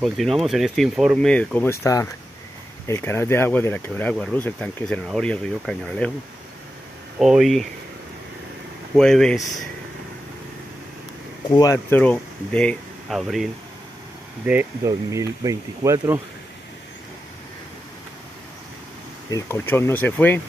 Continuamos en este informe de cómo está el canal de agua de la quebrada Guarruz, el tanque Senador y el río Cañonalejo. Hoy, jueves 4 de abril de 2024. El colchón no se fue,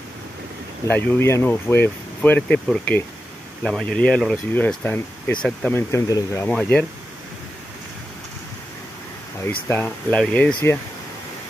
la lluvia no fue fuerte porque la mayoría de los residuos están exactamente donde los grabamos ayer. Ahí está la evidencia.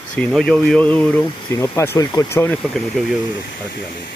Si no llovió duro, si no pasó el colchón es porque no llovió duro prácticamente.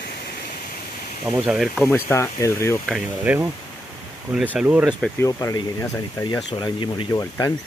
Vamos a ver cómo está el río Caño de Alejo. Con el saludo respectivo para la ingeniera sanitaria Solange Morillo Baltán.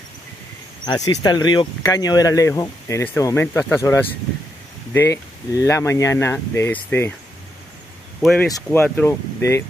Así está el río Caño de Alejo en este momento, a estas horas de la mañana de este jueves 4 de,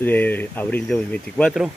de abril de 2024.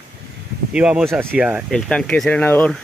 Y vamos hacia el tanque serenador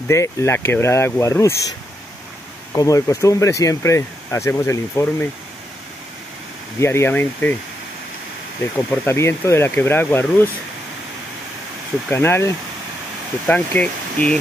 de la quebrada Guarruz. Como de costumbre siempre hacemos el informe diariamente del comportamiento de la quebrada Guarruz, su canal, su tanque y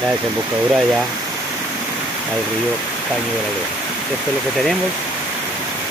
la desembocadura allá al río Caño de la Lea. Esto es lo que tenemos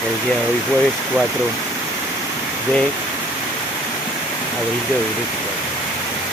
el día de hoy, jueves 4 de abril de 2024.